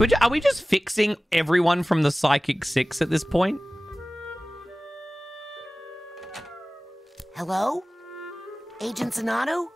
ju- Are we just fixing everyone from the Psychic Six at this point? Hello? Agent Zanotto?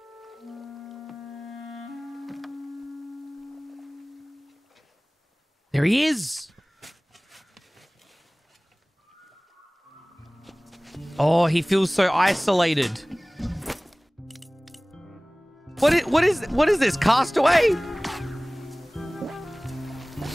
There he is. Oh, he feels so isolated. What is, what is what is this? Castaway?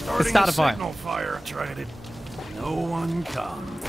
Starting start a a fire. signal fire. Tried it. No one comes.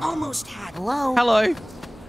Almost had. Hello? Hello.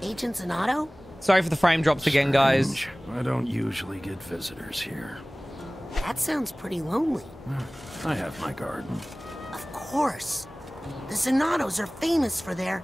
Agent Zanotto? Sorry for the frame drops again, guys. I don't usually get visitors here. That sounds pretty lonely. I have my garden. Of course. The Zanottos are famous for their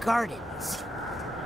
gardens.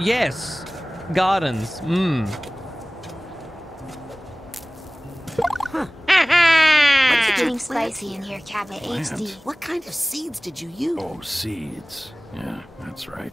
Yes. Gardens. Mmm. What did Getting spicy in here, Cabot HD. What kind of seeds did you use? Oh, seeds. Yeah, that's right.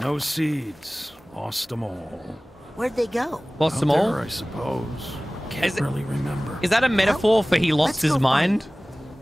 No seeds. Lost them all. Where'd they go? Lost Out them all. there, I suppose. Can't Is it- really remember. Is that a metaphor for he lost his go mind?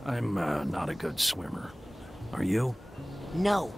I'm uh, not a good swimmer. Are you? No.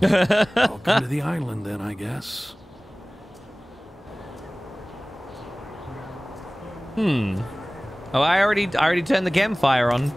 Welcome to the island, then, I guess. Oh, I already I already turned the campfire on.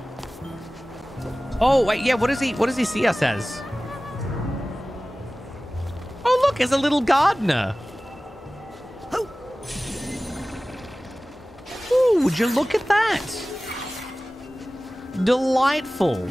Oh wait, yeah. What does he What does he see us as? Oh look, there's a little gardener. Oh, Ooh, would you look at that? Delightful.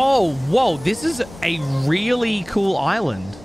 Oh, whoa, this is a really cool island.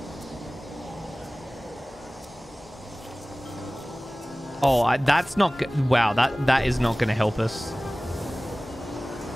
Oh, I, that's not go- wow, that that is not going to help us.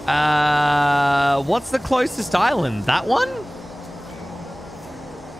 Uh, what's the closest island? That one?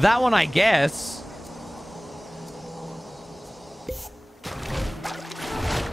That one, I guess.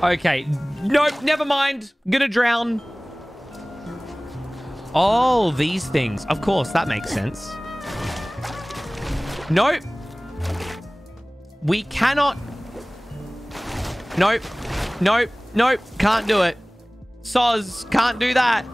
Okay. Nope, never mind. Gonna drown. Oh, these things. Of course, that makes sense. Nope. We cannot. Nope. Nope. Nope. Can't do it. Soz, can't do that.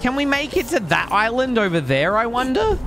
Can we make it to that island over there, I wonder?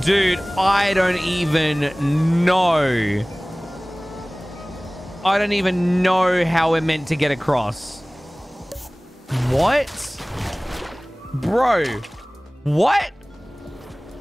Dude, I don't even know. I don't even know how we're meant to get across. What? Bro. What?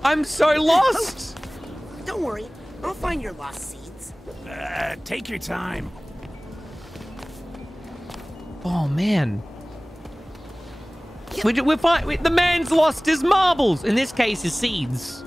I'm so lost. don't worry. I'll find your lost. Uh, take your time. Oh, man. We, we're fine. The man's lost his marbles. In this case, his seeds.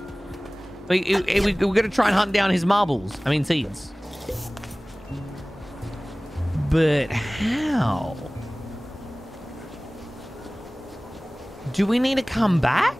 We, we, we're going to try and hunt down his marbles. I mean, seeds. But how? Do we need to come back?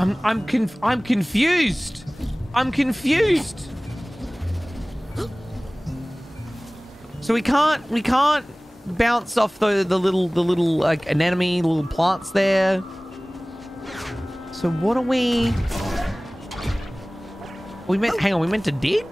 I'm I'm conf I'm confused. I'm confused. So we can't we can't bounce off the the little the little like anemone little plants there. So what are we? We meant hang on. We meant to dig.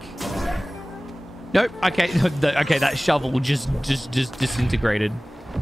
Nope. Okay. okay. That shovel just just just disintegrated.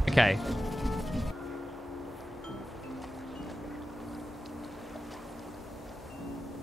Okay.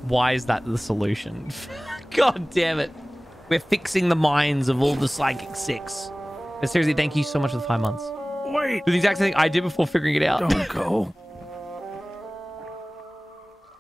Why is that the solution? God damn it. We're fixing the minds of all the psychic six. But seriously, thank you so much for the five months. Wait, Do the exact same thing I did before figuring it out. don't go.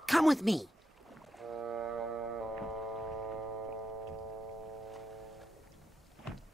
Come with me.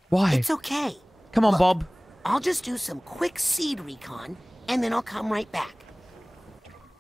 Why? It's okay. Come on, Look, Bob. I'll just do some quick seed recon, and then I'll come right back.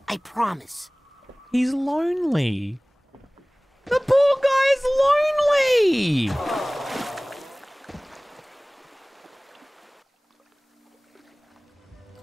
I promise. He's lonely. The poor guy's lonely.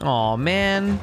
Oh man.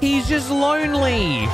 He's just lonely.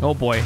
Oh boy.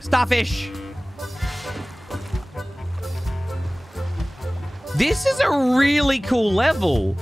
Starfish. This is a really cool level.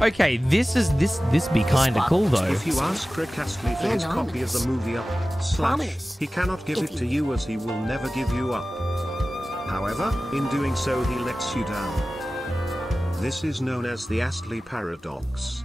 Okay, this is this this be kind of cool though. If you ask Rick Astley for his copy of the movie uh, Up, slash, he cannot give it to you as he will never give you up. However, in doing so he lets you down. This is known as the Astley paradox.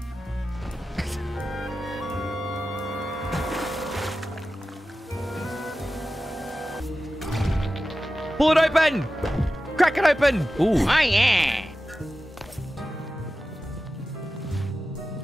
Pull it open! Crack it open! Ooh. Oh yeah.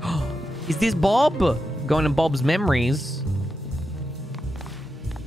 Is this Bob? Going to Bob's memories.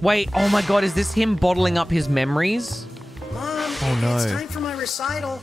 Wait, oh my god, is this him bottling up his memories? Mom, Oh, no. it's time for my recital.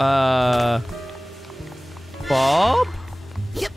Uh. Bob? Yep.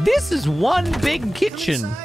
This is one big Come kitchen.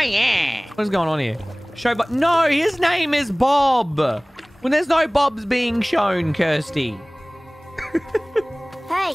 Oh yeah. What is going on here? Show Bob. No, his name is Bob. When there's no Bobs being shown, Kirsty. Hey,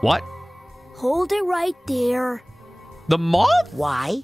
What? hold it right there. The moth? Why?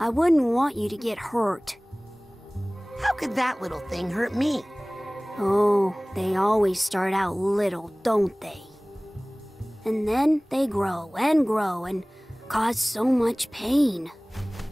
I wouldn't want you to get hurt. How could that little thing hurt me? Oh, they always start out little, don't they? And then they grow and grow and cause so much pain.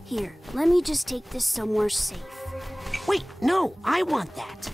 Here, let me just take this somewhere safe. Wait, no, I want that.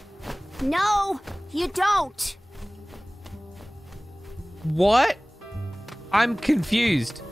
No, you don't. What? I'm confused.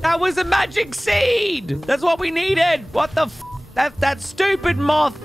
That was a magic seed. That's what we needed. What the f? That that stupid moth.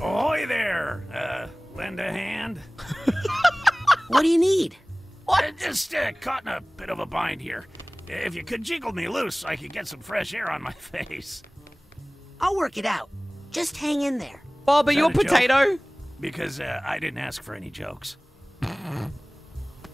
Ahoy there! Uh, lend a hand? What do you need? Uh, just uh, caught in a bit of a bind here. If you could jiggle me loose I could get some fresh air on my face. I'll work it out. Just hang in there. Bob, are you a that a joke? potato? Because uh, I didn't ask for any jokes.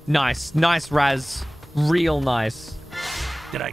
Nice, nice, Raz. Real nice. Did I?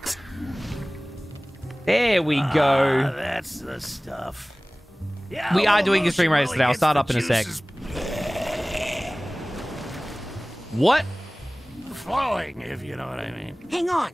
There we Ah, go. that's the stuff. Yeah, We are doing extreme motion race really today. I'll start up in a sec. What? Flowing, if you know what I mean. Hang on.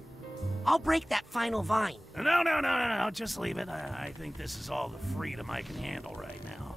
I'll break that final vine. No, no, no, no, no. Just leave it. I, I think this is all the freedom I can handle right now.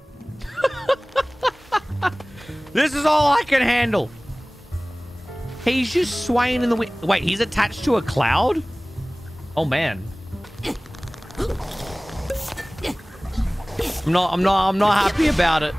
This is all I can handle. He's just swaying in the wind. Wait, he's attached to a cloud? Oh man. I'm not I'm not I'm not happy about it.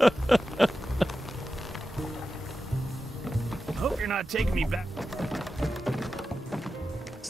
Hope you're not taking me back.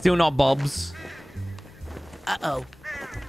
Still not Bob's. Uh-oh.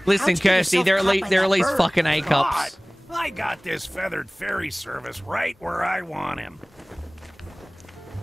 Listen, How'd you get Kirsty, they're at least they're at least bird? fucking A God, cups. I got this feathered ferry service right where I want him.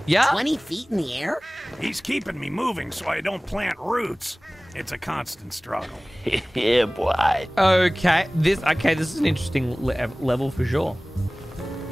Yeah? 20 feet in the air? He's keeping me moving so I don't plant roots. It's a constant struggle. yeah, boy. Okay, this okay. This is an interesting le- level for sure.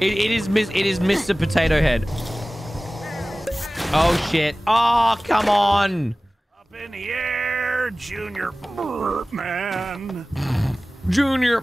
It, it is Miss. It is Mr. Potato Head. Oh shit! Oh come on, Up in the air, Junior man. Junior.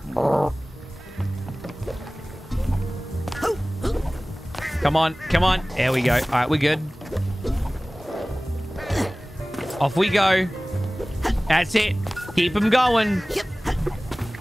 Come on, come on. There we go. All right, we're good. Off we go. That's it. Keep him going.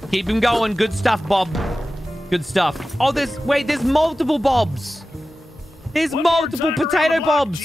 Keep him going. Good stuff, Bob. Good stuff. Oh, there's wait. There's multiple Bobs. There's One multiple potato Bobs.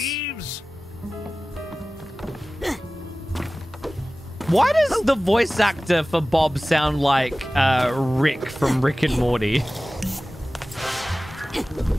Why does the voice actor for Bob sound like uh, Rick from Rick and Morty?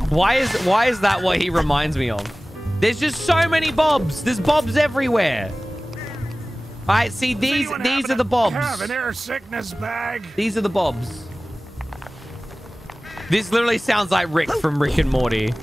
Why is why is that what he reminds me of? There's just so many Bobs. There's Bobs everywhere. All right, see these Anyone these are the Bobs. Have an air sickness bag. These are the Bobs. This literally sounds like Rick from Rick and Morty.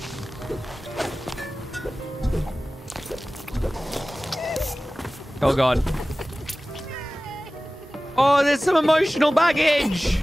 Oh god. Oh, there's some emotional baggage.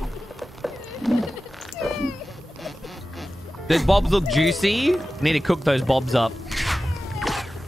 Those bobs look juicy. Need to cook those bobs up.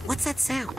What's that sound?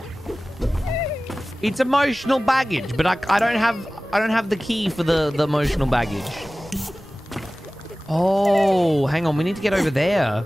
It's emotional baggage, but I, I don't have I don't have the key for the, the emotional baggage. Oh, hang on, we need to get over there.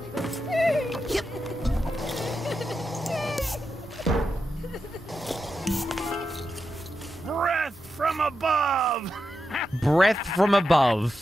breath from above.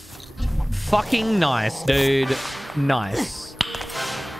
Fucking nice, dude. Nice.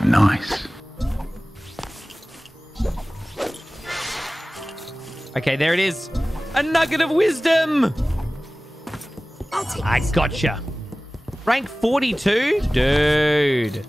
Nice. Okay, there it is. A nugget of wisdom. I'll take I this. gotcha. Rank 42? Dude.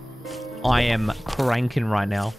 I am cranking right now.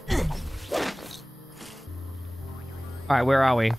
Alright, where are we?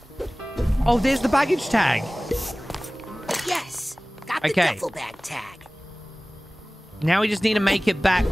Oh, there's the baggage tag. Yes. Got the Okay. duffel bag tag. Now we just need to make it back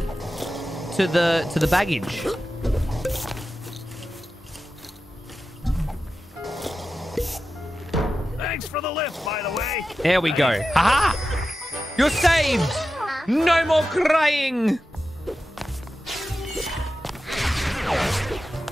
to the to the baggage. Thanks for the lift, by the way. There we go. Haha! You're saved! No more crying!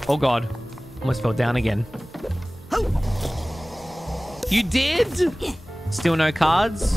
Oh god. Almost fell down again. You did? Still no cards?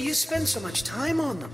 You spend so much time on them.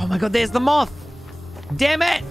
Oh my god, there's the moth! Damn it!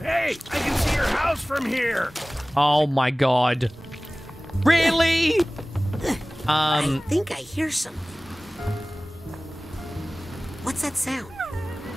Hey, I can see your house from here. Oh my god. Really? Um, I think I hear something. What's that sound?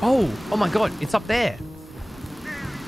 oh, oh my god, it's up there.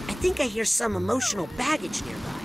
I think I hear some emotional baggage nearby.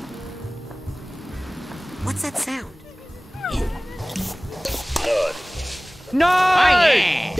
What's that sound? No! Oh, yeah.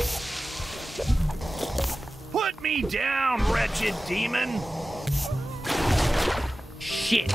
Put me down, wretched demon. Shit.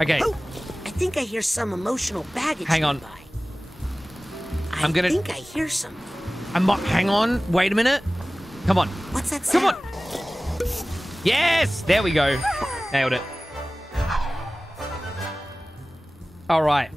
Okay, Oh, I think I hear some emotional baggage Hang on. nearby. I I'm gonna- I think I hear something. I'm not, hang on, wait a minute. Come on, What's that sound? come on. Yes, there we go. Nailed it. All right.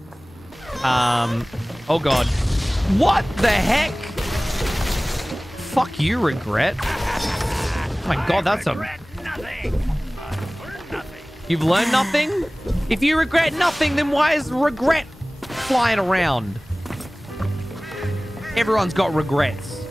Um, oh god. What the heck? Fuck you, regret. Oh my god, that's a... You've learned nothing? If you regret nothing, then why is regret flying around? Everyone's got regrets.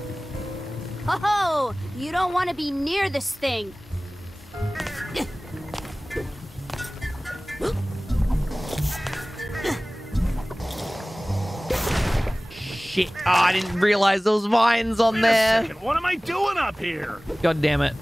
Ho Oh, you don't want to be near this thing. Shit. Oh, I didn't realize those vines on Wait there. What am I doing up here? God damn it.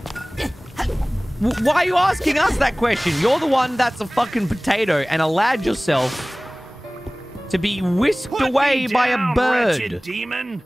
Why are you asking us that question? You're the one that's a fucking potato and allowed yourself to be whisked Put away me by a down, bird. demon.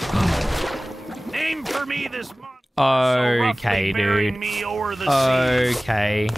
Aim for me this month. Okay, dude. Me over the sea. Okay.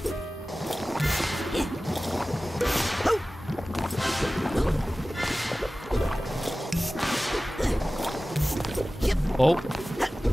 Oh.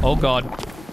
Oh, God.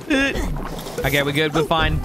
Okay, we're good. We're oh. fine.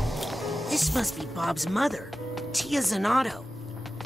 This must be Bob's mother, Tia Zanotto.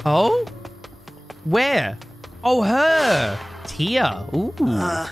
Oh? Where? Oh, her. Tia. Ooh. Uh,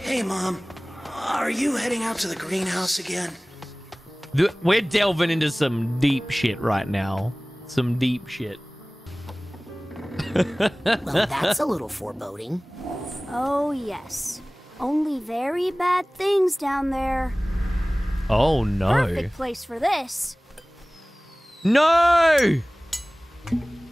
hey, Mom. Are you heading out to the greenhouse again? Th- We're delving into some deep shit right now. Some deep shit. Well, that's a little foreboding. Oh, yes. Only very bad things down there. Oh, no. Perfect place for this. No!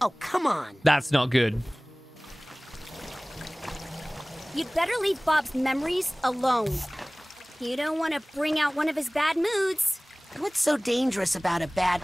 Oh, come on. That's not good. You'd better leave Bob's memories alone. You don't want to bring out one of his bad moods. What's so dangerous about a bad...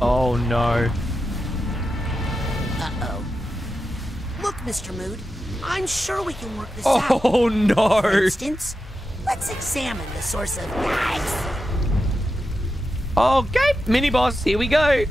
Oh, no. Uh-oh. Look, Mr. Mood, I'm sure we can work this out. Oh, no. For instance, let's examine the source of yikes. Okay, mini boss, here we go.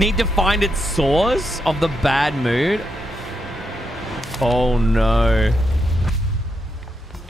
Need to find its source of the bad mood. Oh no.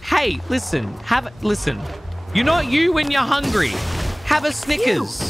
Hey, listen, have listen. You're not you when you're hungry. Have a Snickers.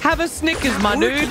Have a Snickers, my dude.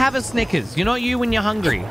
Have a Snickers. You're not you when you're hungry.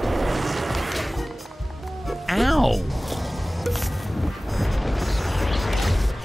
Ow.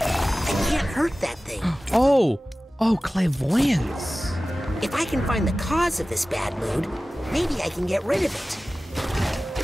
I can't hurt that thing. Oh. Oh, clairvoyance. If I can find the cause of this bad mood, maybe I can get rid of it.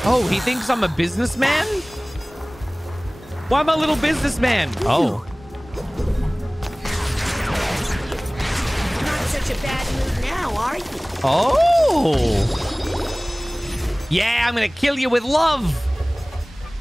Oh, he thinks I'm a businessman? Why am I a little businessman? Oh. Not such a bad mood now, are you? Oh. Yeah, I'm gonna kill you with love.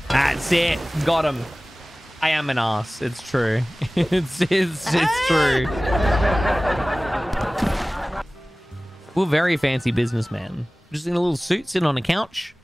That's it. Got him. I am an ass. It's true. it's it's it's ah. true. We're very fancy businessman. Just in a little suit, sitting on a couch.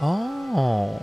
Oh.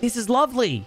This is lovely.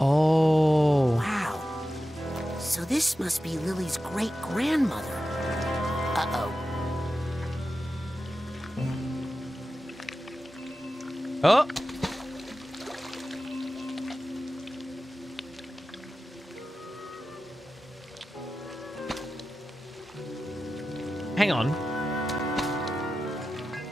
Oh. Wow. So this must be Lili's great grandmother. Uh oh. Oh.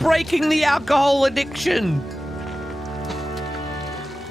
Breaking the alcohol addiction.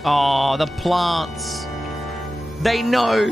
Oh, the plants. They know.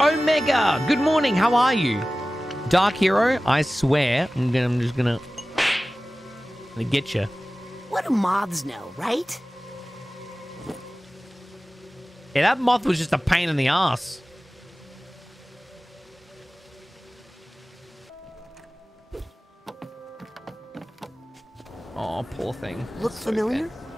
Omega, good morning. How are you? Dark Hero, I swear, I'm gonna, I'm just gonna, gonna get you. What do moths know, right? Yeah, that moth was just a pain in the ass. Poor thing. Look So familiar?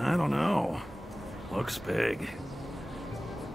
I don't know. Looks big.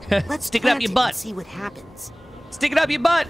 Let's Stick it up plant your and butt. see what happens. Stick it up your butt.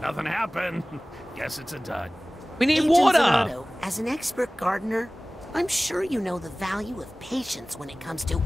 Nothing happened. Guess it's a dud. We need Agent water. Zanotto, as an expert gardener, I'm sure you know the value of patience when it comes to.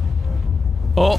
Oh.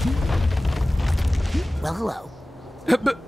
Well, hello.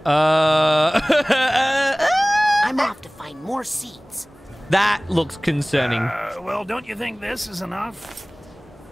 Uh. I'm off to find more seeds. that looks concerning. Uh, well, don't you think this is enough?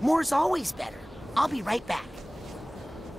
More's always better. I'll be right back.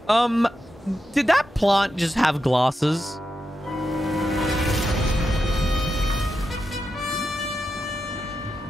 Um, did that plant just have glasses?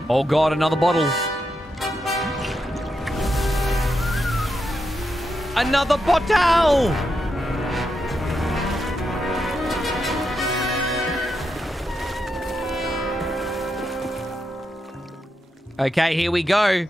Oh god, another bottle. Another bottle! Okay, here we go.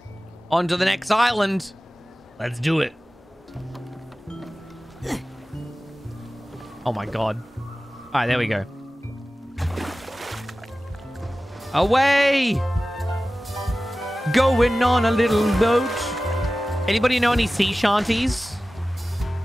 On to the next island. Let's do it. Oh my god. Alright, there we go. Away! Going on a little boat. Anybody know any sea shanties?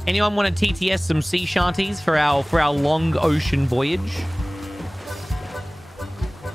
Anyone want to TTS some sea shanties for our for our long ocean voyage?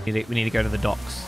We need to, go to the docks.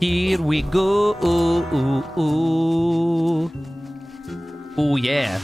Here we go. Ooh, ooh, ooh. Ooh, yeah.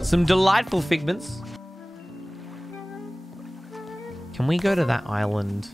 Some delightful figments. Can we go to that island?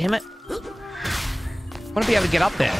Damn it. I want to be able to get up there.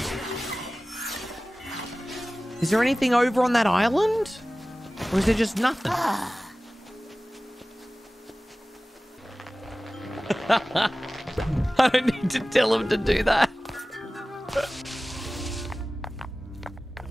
Is there anything over on that island? Or is there just nothing? I don't need to tell him to do that.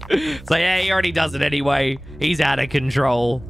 so yeah, he already does it anyway. He's out of control.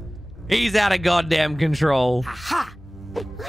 He's out of goddamn control. Aha!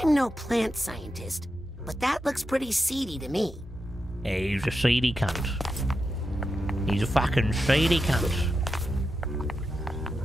I'm no plant scientist, but that looks pretty seedy to me. He's a seedy cunt. He's a fucking seedy cunt.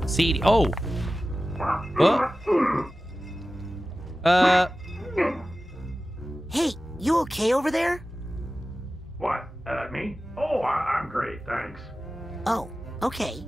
Seedy. Oh. Oh. Uh. Hey, you okay over there? What? Uh, me? Oh, I- I'm great, thanks. Oh, okay.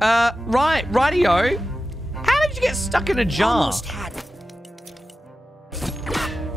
Uh. Right. Rightio. How did you get stuck in a jar? Almost had it.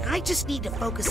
I just need to focus.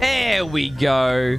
There There we go.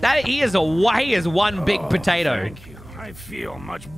That he is a he is one big potato. Thank you. I feel much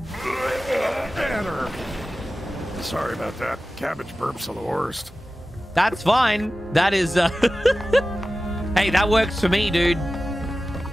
better. Sorry about that. Cabbage burps are the worst. That's fine. That is uh Hey, that works for me, dude.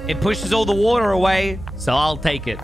It pushes all the water away, so I'll take it.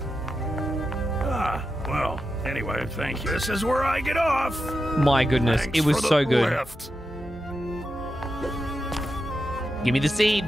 Anyway, thank you. This is where I get off. My goodness, Thanks it was for the so good. lift. Give me the seed.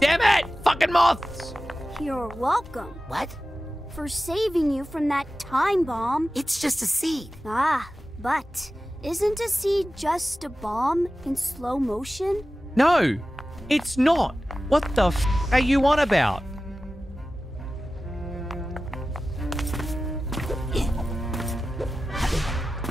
Damn it! Fucking moths! You're welcome What? for saving you from that time bomb. It's just a seed. Ah, but isn't a seed just a bomb in slow motion? No, it's not. What the f are you on about?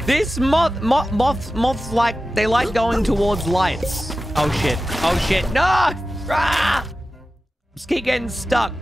This moth, moth, moths, moths like, they like going towards lights. Oh shit, oh shit, no! Ah! Just keep getting stuck.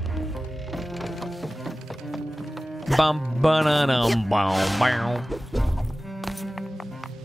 Bum, ba-na-dum, bow, bow.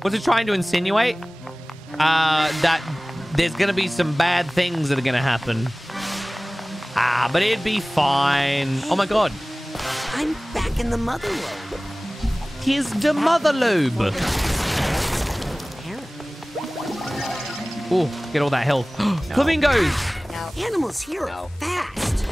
What's it trying to insinuate? Uh, that there's gonna be some bad things that are gonna happen. Ah, but it'd be fine. Oh my god. I'm back in the mother lobe. Here's the mother lobe. Oh, get all that health. Flamingos. Animals here are fast.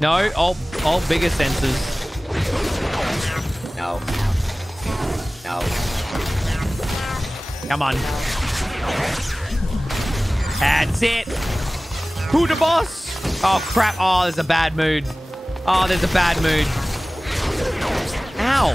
No, all, all bigger senses. No. No. Come on. That's it. Who the boss? Oh, crap. Oh, there's a bad mood. Oh, there's a bad mood. Ow.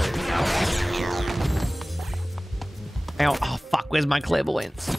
Ow. Oh, fuck. Where's my clairvoyance?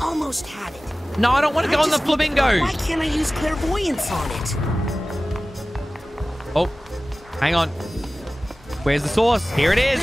Almost had it. No, I don't want to go on the flamingo. Why can't I use clairvoyance on it? Oh, hang on. Where's the source? Here it is.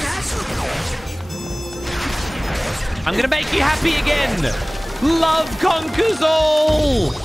I'm gonna make you happy again. Love conquers all.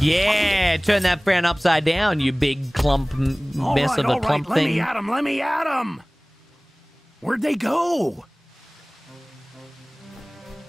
Yeah, turn that frown upside down, you big clump All mess right, of a all right, clump let me thing. at 'em, let me at 'em. Where'd they go?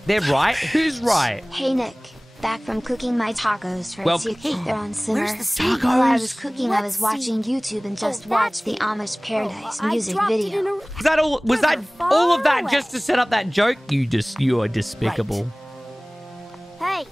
They're right. Who's right? Hey Nick, back from cooking my tacos for Well- to keep their on simmer. Where's the seed? While I was cooking, I was Let's see. watching YouTube and just Oh, watched the Amish oh, Paradise I music dropped it in video. a- Was that all? Was that all of that far just to set up that joke? You just you are despicable. Hey,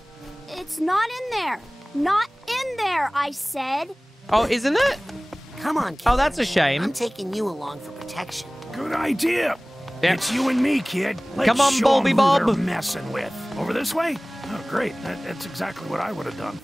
it's not in there. Not in there, I said. Oh, isn't it? Come on, kid. Oh, that's a shame. I'm taking you along for protection. Good idea. Yeah. It's you and me, kid. Let's Come on, show 'em Bulby who Bob. They're messing with. Over this way? Oh, great. That, that's exactly what I would have done.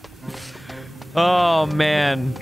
Oh man.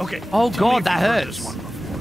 Okay. Oh, God, that hurts. this one before.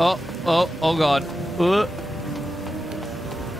Oh, oh, oh god. Uh.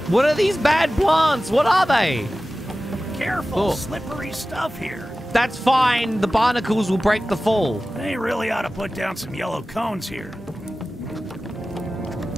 What are these bad plants? What are they? Careful, Oh. slippery stuff here. That's fine. The barnacles will break the fall. They really ought to put down some yellow cones here.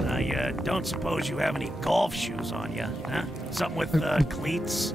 I uh, don't suppose you have any golf shoes on you, huh? Something with uh, cleats?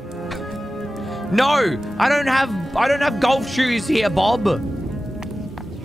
No, I don't have I don't have golf shoes here, Bob.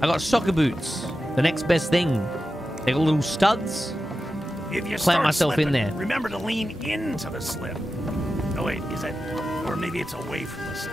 I got soccer boots. The next best thing. They got little studs. If you Plant myself in there. remember to lean into the slip. Oh wait, is that, or maybe it's away from the slip.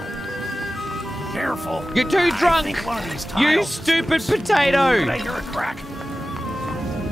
Careful. You're too drunk. think one of these You stupid loose. Did potato. I hear a crack?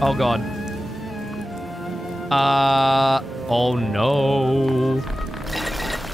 Oh god. Uh oh no.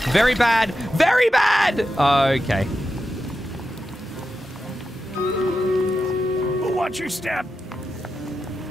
Very bad. Very bad. Okay. Watch your step.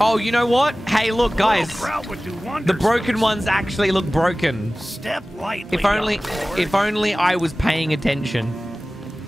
Oh, you know what? Hey, look, guys. Little Kraut would do wonders The broken ones actually look broken. Step lightly. If only, if only I was paying attention.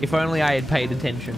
If only I had paid attention.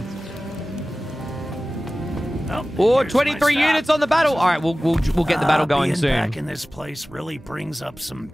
Oh, Oh, 23 units on the battle. All right, we'll we'll, we'll get the battle Uh, going being soon. Back in this place really brings up some.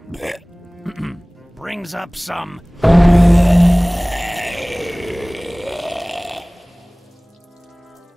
brings up some.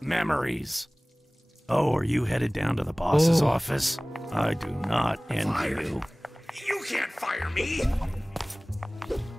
Memories. Oh, are you headed down to the boss's Oh. office? I do not envy you. You can't fire me.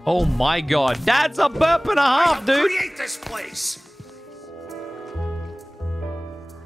Oh my god, that's a burp and a half, dude. Create this place.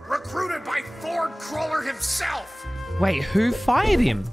Recruited by Ford Cruller himself. Wait, who fired him?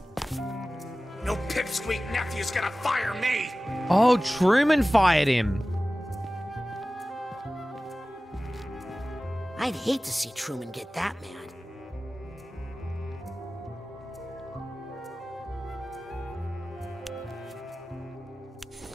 No pipsqueak nephew's gonna fire me. Oh, Truman fired him. I'd hate to see Truman get that mad.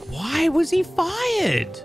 Why was he fired?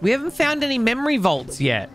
We haven't found any memory vaults yet.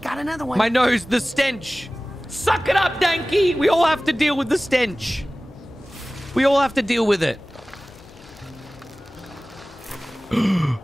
Got another one. My nose, the stench. Suck it up, Danky. We all have to deal with the stench. We all have to deal with it.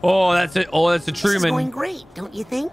Oh, that's it. Oh, that's a This is going great, don't you think?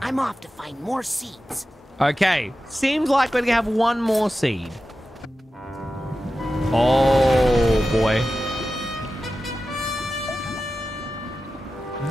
I'm off to find more seeds. Okay, seems like we're gonna have one more seed. Oh boy.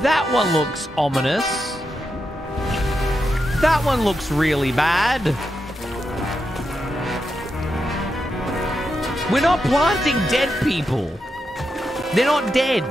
That one looks ominous. That one looks really bad. We're not planting dead people. They're not dead.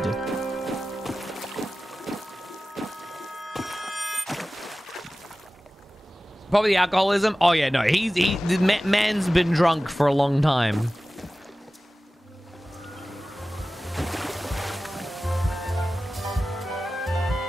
Probably the alcoholism. Oh yeah, no, he's he. The man's been drunk for a long time.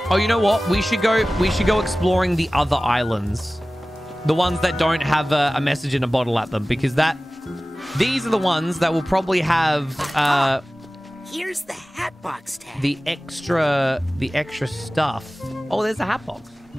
Oh, you know what? We should go. We should go exploring the other islands, the ones that don't have a, a message in a bottle at them, because that these are the ones that will probably have uh, Here's the hat box tag. the extra the extra stuff. Oh, there's a hat box.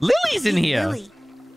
Lili's in Hey, here. Lily,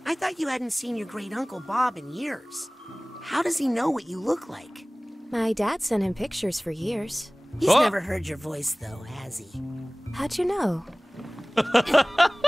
I thought you hadn't seen your great uncle Bob in years. How does he know what you look like? My dad sent him pictures for years. He's Oh. never heard your voice, though, has he? How'd you know?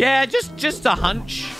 Yeah, just just a hunch.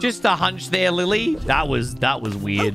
Just a hunch there, Lili. That was that was weird.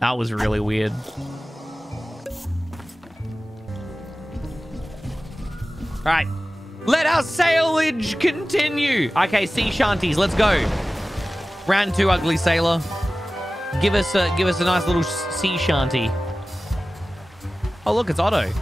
That was really weird. All right. Let our sailage continue. Okay, sea shanties, let's go. Round two, ugly sailor. Give us a give us a nice little sea shanty. Oh look, it's Otto.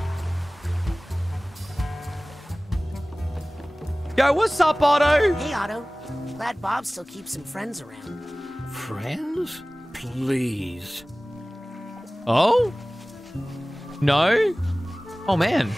Yo, what's up, Otto? Hey, Otto. Glad Bob still keeps some friends around. Friends? Please. Oh? No? Oh man.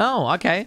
Oh, okay.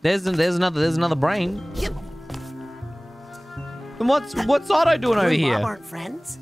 There's there's another there's another brain. Yep. And what's what's Otto doing You over and Bob here? aren't friends?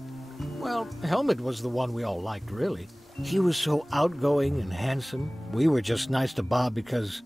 Well, Helmut was the one we all liked, really. He was so outgoing and handsome. We were just nice to Bob because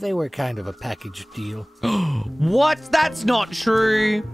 they were kind of a package deal. What? That's not true.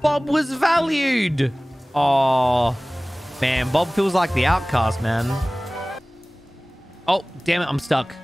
Bob was valued. Oh, man, Bob feels like the outcast, man. Oh, damn it, I'm stuck.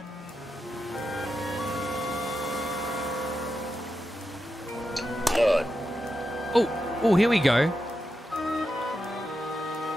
Oh, oh, here we go.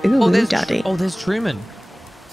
Ooh, oh, there's daddy. Oh, there's Truman.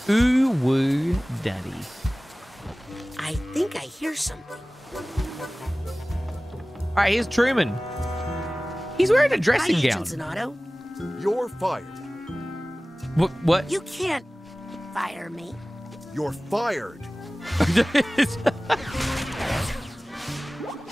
Ooh, woo, daddy. I think I hear something. All right, here's Truman. He's wearing a dressing Hi, gown. Agent Zanotto. You're fired. What? What? You can't fire me. You're fired.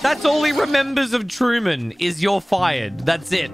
That's all he remembers of Truman is you're fired. That's it.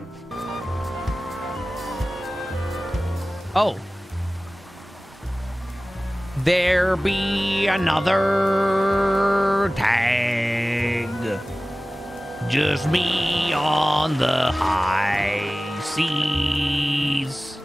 Oh. There be another tag. Just me on the high seas.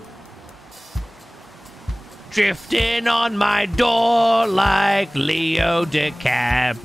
Drifting on my door like Leo DiCaprio.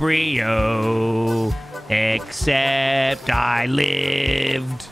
Except I lived.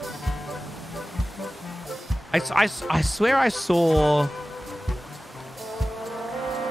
I, I, I swear I saw.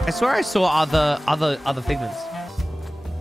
I swear I saw other other other figments.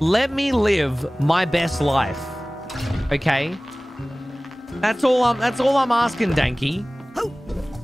Let me live my best life. Okay. That's all I'm. That's all I'm asking, Danky.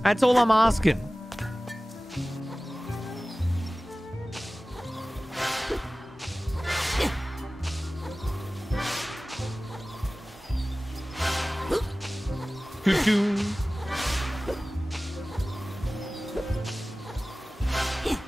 That's all I'm asking. Choo-choo.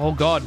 Oh god.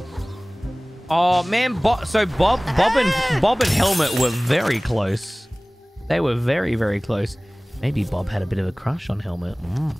Oh man, Bo so Bob, Bob and Bob and Helmut were very close. They were very, very close. Maybe Bob had a bit of a crush on Helmut. Mm.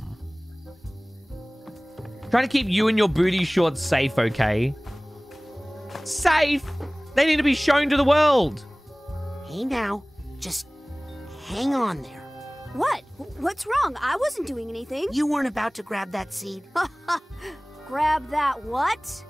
Trying to keep you and your booty shorts safe, okay? Safe. They need to be shown to the world. Hey now, just hang on there. What? What's wrong? I wasn't doing anything. You weren't about to grab that seed. grab that what?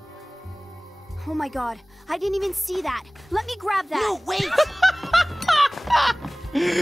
Oh my god, I didn't even see that. Let me grab that. No, wait!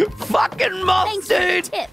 Fucking moth, Thanks dude! For the tip.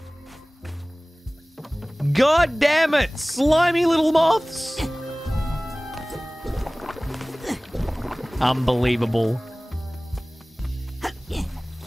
God damn it! Slimy little moths! Unbelievable.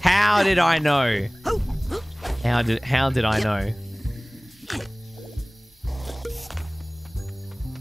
How did I know? How did how did I know?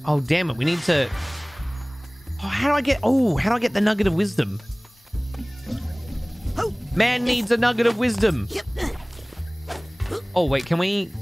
Oh damn it, we need to Oh, how do I get Oh, how do I get the nugget of wisdom? Man needs a nugget of wisdom. Oh wait, can we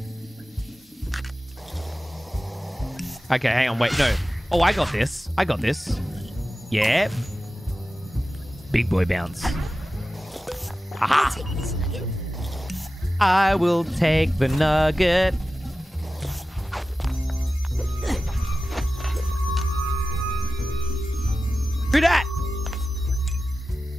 Okay, hang on, wait, no. Oh, I got this. I got this. Yeah. Big boy bounce. Aha! I will take the nugget.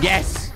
Yes!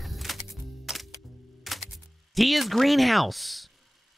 Tia's greenhouse.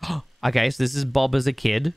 okay, so this is Bob as a kid.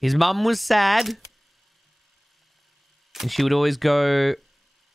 His mum was sad. And she would always go,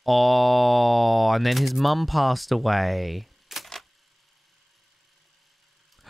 Oh, and then his mum passed away.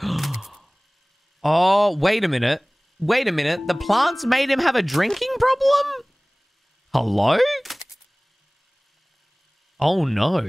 oh, wait a minute. Wait a minute. The plants made him have a drinking problem? Hello? Oh no.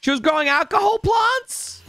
She was growing alcohol plants?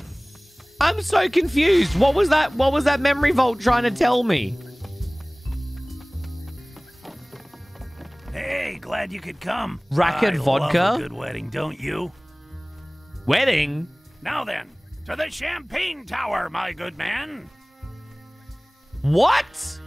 I'm so confused. What was that? What was that memory vault trying to tell me? Hey, glad you could come. Racket I vodka? Good wedding, don't you? Wedding? Now then, to the champagne tower, my good man. What?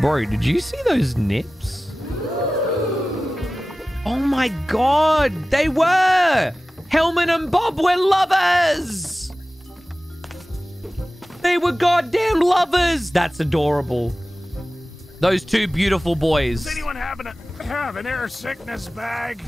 Bro, did you see those nips? My god, they were! Helmut and Bob were lovers! They were goddamn lovers! That's adorable. Those two beautiful boys. Does anyone have an, have an air sickness bag?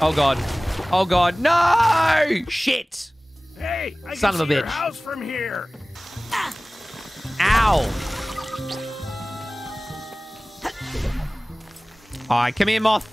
Oh god. Oh god. No! Shit! Hey, I Son of a bitch. house from here. Ow! Alright, come here, moth.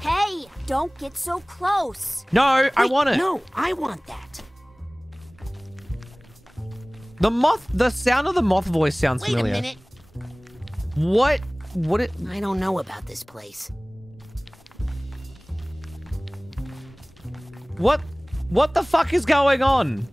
Hey, don't get so close. No, I want it. No, I want that. The moth, the sound of the moth voice sounds Wait familiar. a minute. What? What? It, I don't know about this place. what? What the fuck is going on?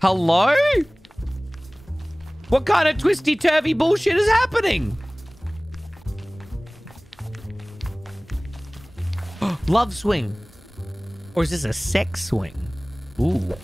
Hello? What kind of twisty turvy bullshit is happening? Love swing. Or is this a sex swing? Ooh.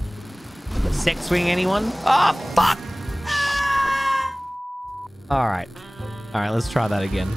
Sex swing, anyone? Ah, fuck! Alright. Alright, let's try that again.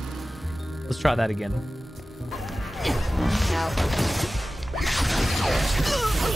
Let's try that again.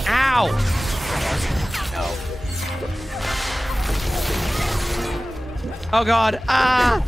Ow! Oh god. Ah!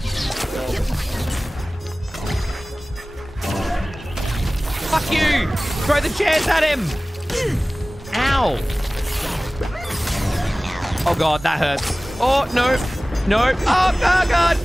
Fuck you! Throw the chairs at him! Ow! Oh god, that hurts. Oh, no. No. Oh, oh god!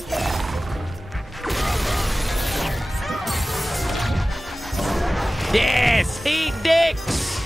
Yes! Eat dicks!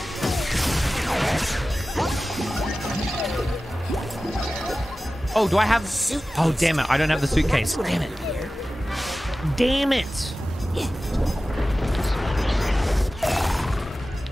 Oh, do I have... Oh, damn it. I don't have the suitcase. Damn it. Damn it.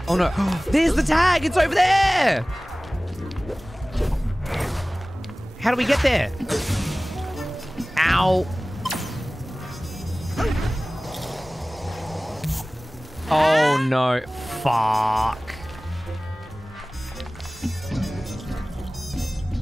Oh, no. There's the tag. It's over there. How do we get there? Ow. Oh ah. no. Fuck.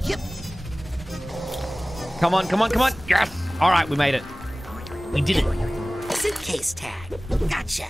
Yep. Come on, come on, come on. Yes. All right, we made it. We did it. Suitcase tag. Gotcha.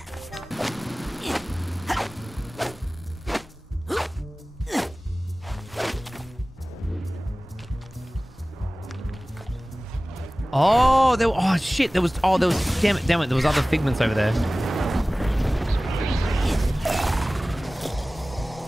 Oh, there. Oh shit. There was. Oh, there was. Damn it. Damn it. There was other figments over there.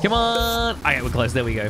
Come on. Okay, we're close. There we go.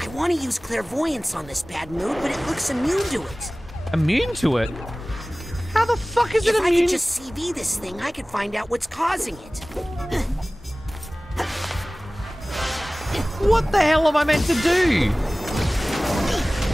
I want to use clairvoyance on this bad mood, but it looks immune to it. Immune to it. How the fuck is if it I could just CV this thing, I could find out what's causing it. What the hell am I meant to do?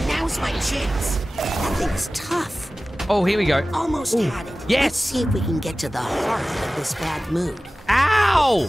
Now's my chance. That thing's tough. Oh, here we go. Almost had it. Yes. Let's see if we can get to the heart of this bad mood. Ow!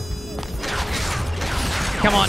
Come on.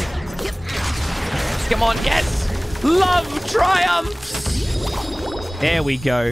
Come on, yes! Love triumphs! There we go.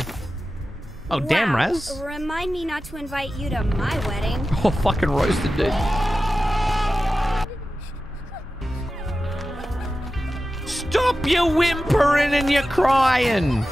Oh, damn, Wow. Raz. Remind me not to invite you to my wedding. Oh, fucking roasted, dude. Stop your whimpering and your crying.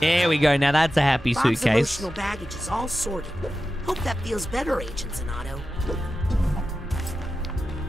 There we go. Now that's a happy Bob's suitcase. emotional baggage is all sorted. Hope that feels better, Agent Zanotto.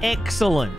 Excellent.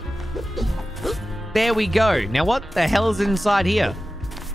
There we go. Now what the hell is inside here?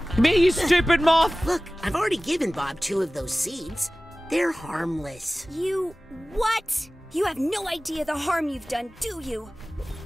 Come here, you stupid moth! Look, I've already given Bob two of those seeds. They're harmless. You what? You have no idea the harm you've done, do you?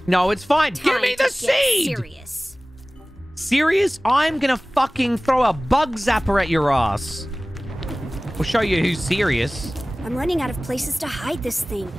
No, it's fine. Give Time me to the get seed! Serious. Serious? I'm gonna fucking throw a bug zapper at your ass. We'll show you who's serious. I'm running out of places to hide this thing.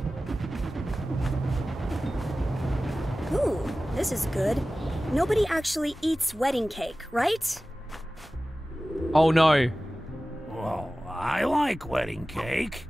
Ooh, this is good. Nobody actually eats wedding cake, right? Oh no. Well, I like wedding cake.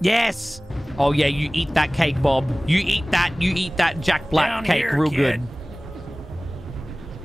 Yes! Oh yeah, you eat that cake, Bob. You eat that, you eat that Jack Black Down cake here, real kid. good.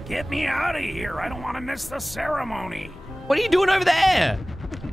Get me out of here. I don't want to miss the ceremony. What are you doing over there?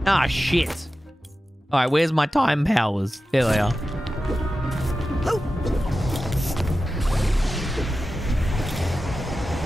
Ah, shit. Alright, where's my time powers? There they are.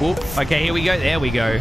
Whoop. Okay, here we go. There we go.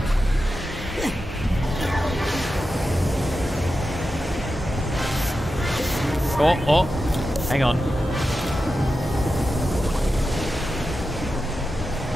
Oh, oh. Hang on.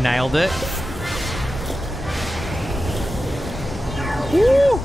Nailed it. Woo!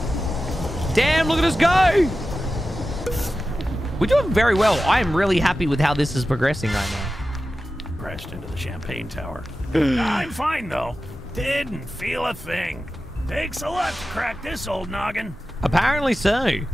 Damn, look at us go! We're doing very well. I am really happy with how this is progressing right now. Crashed into the champagne tower. I'm fine, though. Didn't feel a thing. Takes a lot to crack this old noggin. Apparently so. Is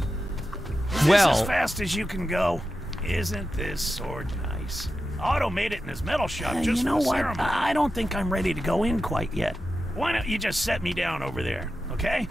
this Well- as fast as you can go? Isn't this sword nice? Otto made it in his metal shop Uh, just you know for the what? ceremony. I don't think I'm ready to go in quite yet. Why don't you just set me down over there, okay?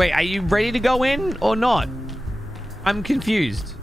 Wait, are you ready to go in or not? I'm confused.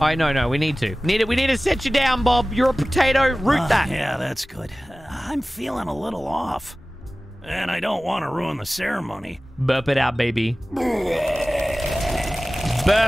I no no, we need to. Need it. We need to set you down, Bob. You're a potato. Root Ah, that. Yeah, that's good. Uh, I'm feeling a little off. And I don't want to ruin the ceremony. Burp it out, baby. Burp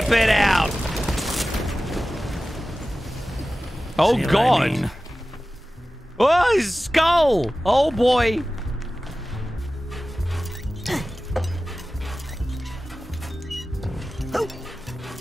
it out. Oh See what I God. mean? Oh, his skull. Oh boy.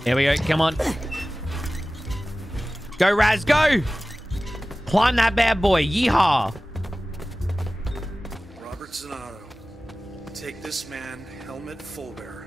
There we go. Come on. Go, Raz, go. Climb that bad boy. Yeehaw. Robert Zanotto, take this man, Helmut Fullbear.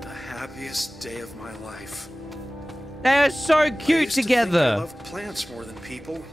The happiest day of my life. They're so cute I used to I together. loved plants more than people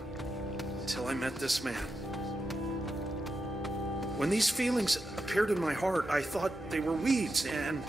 until I met this man. When these feelings appeared in my heart, I thought they were weeds, and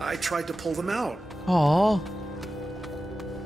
I tried to pull them out. Aw.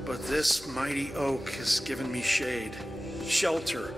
But this mighty oak has given me shade, shelter,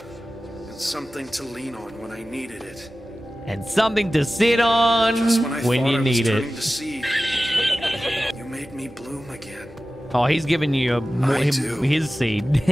and something to lean on when I needed it. And something to sit on when you I need it. seed, you made me bloom again. Oh, he's giving you a, him, his seed.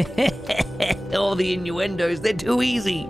All the innuendos, they're too easy.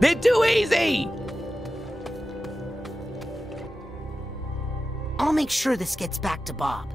They're too easy. I'll make sure this gets back to Bob.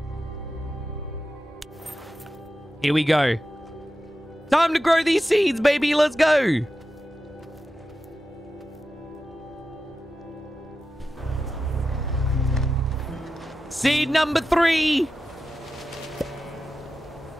Here we go. Time to grow these seeds, baby. Let's go. Seed number three.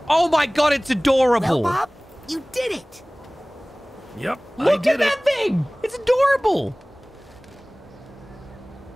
Oh my god, it's adorable. Well, Bob, you did it. Yep, I Look did at it. that thing. It's adorable.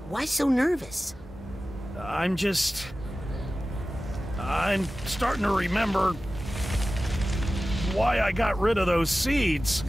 Why so nervous? I'm just. I'm starting to remember why I got rid of those seeds.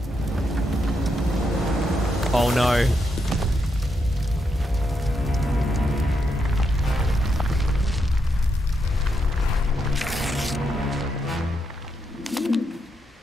Oh no.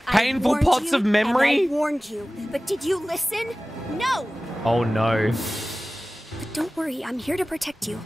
Painful pots you, of memory? And I warned you, but did you listen? No. Oh no. But don't worry, I'm here to protect you.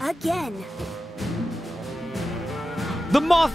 Again. The moth.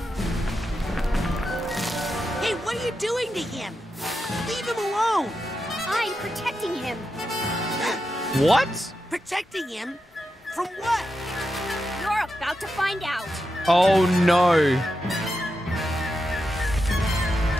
Hey, what are you doing to him? Leave him alone. I'm protecting him. What? Protecting him? From what? You're about to find out. Oh no.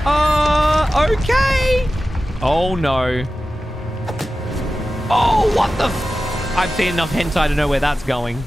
Uh, okay. Oh no. Oh, what the? F I've seen enough hentai to know where that's going.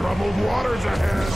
Troubled waters ahead.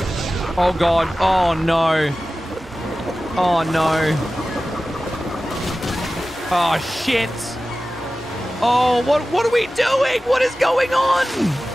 Oh god. Oh no. Oh no. Oh shit. Oh, what what are we doing? What is going on?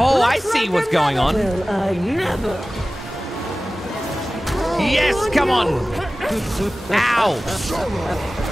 Oh, I see what's going on. Yes, come on. Ow.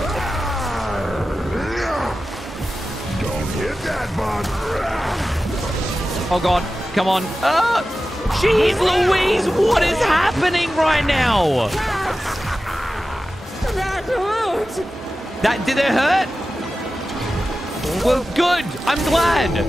Oh god, come on. Uh, jeez Louise, what is happening right now? That hurts. That did it hurt? Well, good. I'm glad.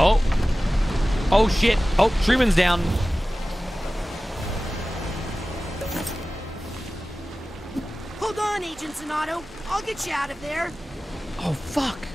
Oh. Oh shit. Oh, Truman's down. Hold on, Agent Zanotto. I'll get you out of there. Oh fuck.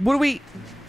What are we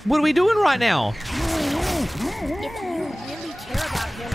what are we doing right now? If you really care about him.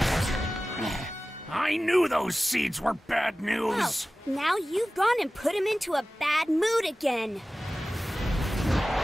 I knew those seeds were bad Well, news. now you've gone and put him into a bad mood again.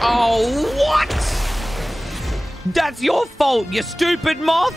Oh, what? That's your fault, you stupid moth.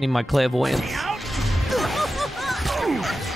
Need my clairvoyance.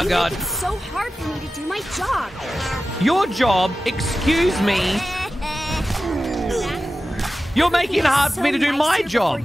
Oh god. It's so hard for me to do my job. Your job, excuse me. You're making it hard for me to do my job.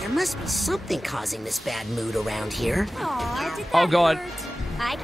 There must be something causing this bad mood around here. Aw, did Oh god. hurt? I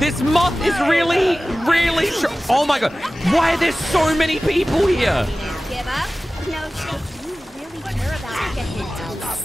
This moth is really, really tr- Oh my god. Why are there so many people here? give up. No, Chase, you really care about him.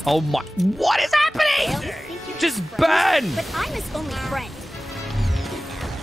Oh my. What is happening? Just burn. But I'm his only friend.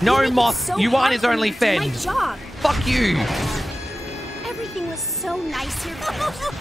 No, make moth. so You hard aren't his only to do My friend. job. Fuck you. Everything was so nice here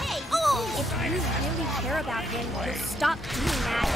hey, oh! If you really care about him, you'll stop doing that.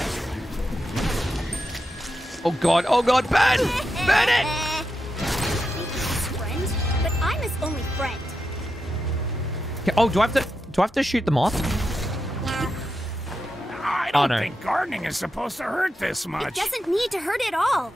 Oh god. Oh god. Burn. Burn it. His friend, but I'm his only friend. Okay, Oh, do I have to? Do I have to shoot the moth? I don't no. think gardening is supposed to hurt this much. It doesn't need to hurt at all.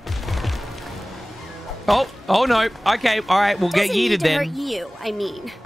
Oh. Oh no. Okay. All right. We'll get Doesn't need yeeted to then. hurt you, I mean.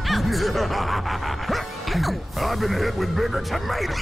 I've been hit with bigger tomatoes.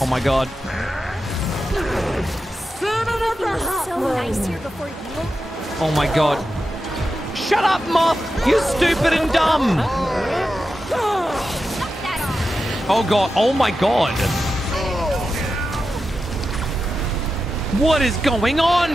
Oh my god. So nice here before you. Oh my god. Shut up, moth. You stupid and dumb. Oh god. Oh my god. What is going on?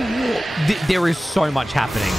Th- there is so much happening.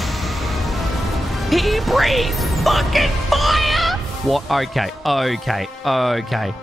He breathes fucking fire. What? Okay. Okay. Okay.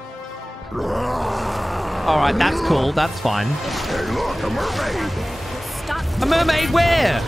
All right, that's cool. That's fine. Hey, look, a mermaid. A mermaid where?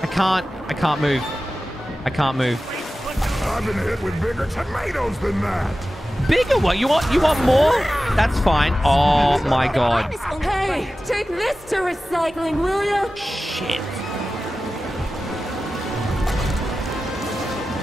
I can't. I can't move. I can't move. I've been hit with bigger tomatoes than that. Bigger one? You want? You want more? That's fine. Oh my god. Hey, take this to recycling, will you? Shit.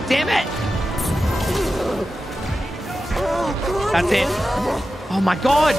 Damn it! That's it. Oh my god!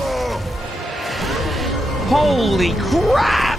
Holy crap!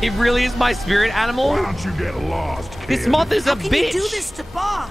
It really is my spirit animal. Why don't you get lost, kid? This moth is a How can bitch. you do this to Bob?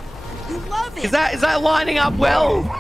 You love him. Is that is that lining up well?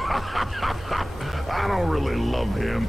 I don't really love him.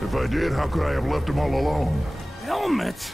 If I did, how could I have left him all alone? Helmut?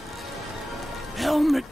Helmut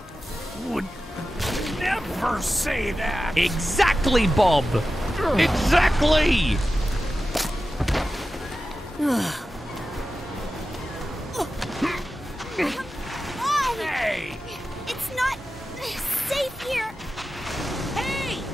would never say that. Exactly, Bob. Exactly.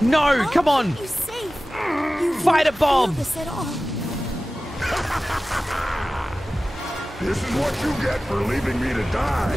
Hey! No, come on. You safe? You Fight a Bob. Feel this? This is what you get for leaving me to die.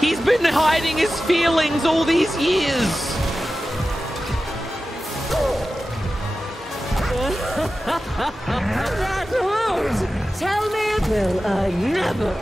He's been hiding his feelings all these years. that won't. Tell me, will I never?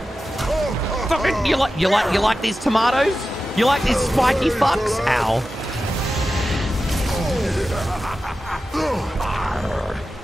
Fucking, you like you like you like these tomatoes? You like these spiky fucks? Ow.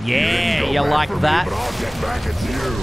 Yeah, you like that? But I'll get back at you.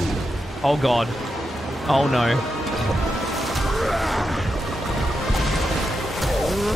Oh god. Oh no.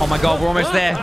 Oh my god, we're almost there.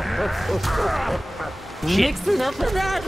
Shit. Mixing up for that.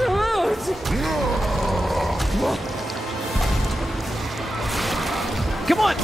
Come on!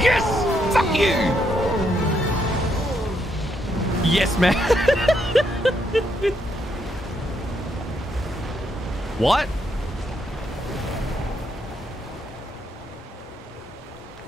Yes! Fuck you! Yes, man. what?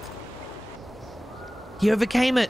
he overcame it.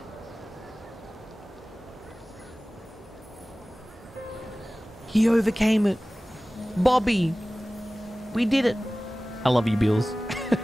He overcame it. Bobby. We did it. I love you, Bills.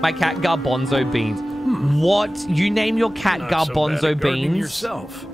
My cat Garbanzo Beans. Hmm, what? You name your cat Not so Garbanzo at Beans? yourself.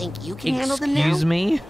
Think you can handle them now? Excuse me?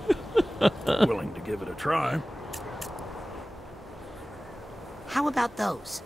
Willing to give it a try. How about those?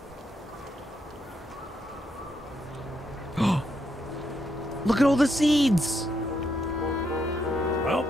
Look at all the seeds. Well,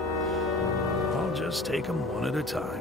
I'll just take them one at a time.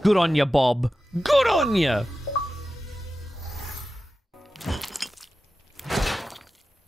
Good on you, Bob. Good on you.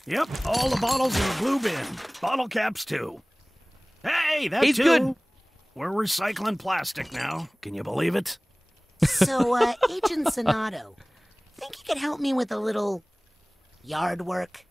Yep, all the bottles in the blue bin. Bottle caps, too. Hey, that's He's two. good. We're recycling plastic now. Can you believe it? So, uh, Agent Zanotto, think you could help me with a little yard work?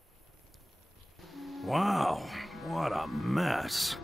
Wow, what a mess.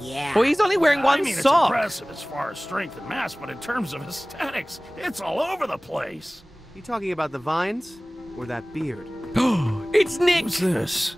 Yeah. Well, he's only wearing one I mean, sock. It's impressive as far as strength and mass, but in terms of aesthetics, it's all over the place. You talking about the vines or that beard? it's Nick. Who's this?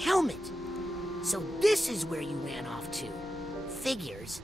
Helmut. So this is where you ran off to. Figures.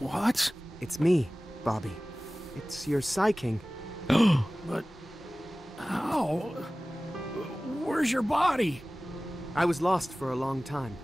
What? It's me, Bobby. It's your Psi-King. But how? Where's your body? I was lost for a long time,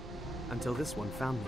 until this one found me.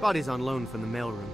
Body's on loan from the mailroom.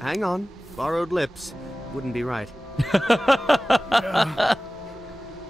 Hang on, borrowed lips. Wouldn't be right. Yeah.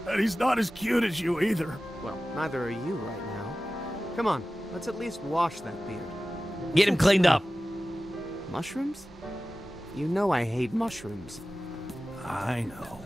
And he's not as cute as you either. Well, neither are you right now. Come on, let's at least wash that beard. Get him cleaned up. Mushrooms? You know I hate mushrooms. I know.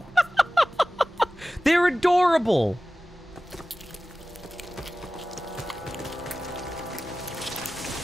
They're adorable.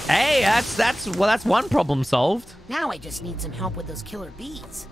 Hey, that's that's well, that's one problem solved. Now I just need some help with those killer bees.